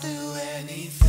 do anything.